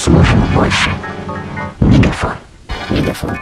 сможем больше. Мегафон. Мегафон.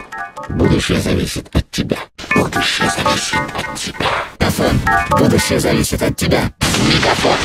Будущее зависит от тебя. Будущее зависит от тебя. Мегафон. Будущее зависит от тебя. Мегафон.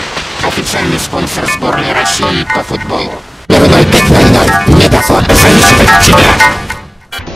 Официальный спонсор сборной России по футболу. 0500. Мегафон. Зависит от тебя.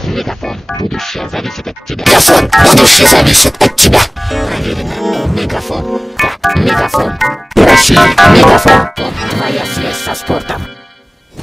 Мегафон. Будущее зависит от тебя. Мегафон. Будущее зависит от тебя. Проверено. Мегафон. Да. Мегафон. Россия. Мегафон. Твоя.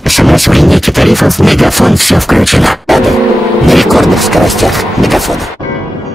СМС в линейке тарифов Мегафон все включено. Надо. На рекордных скоростях Мегафона.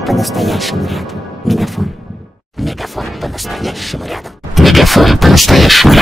По-настоящему рядом. Мегафон. Мегафон по-настоящему рядом. Мегафон по-настоящему рядом.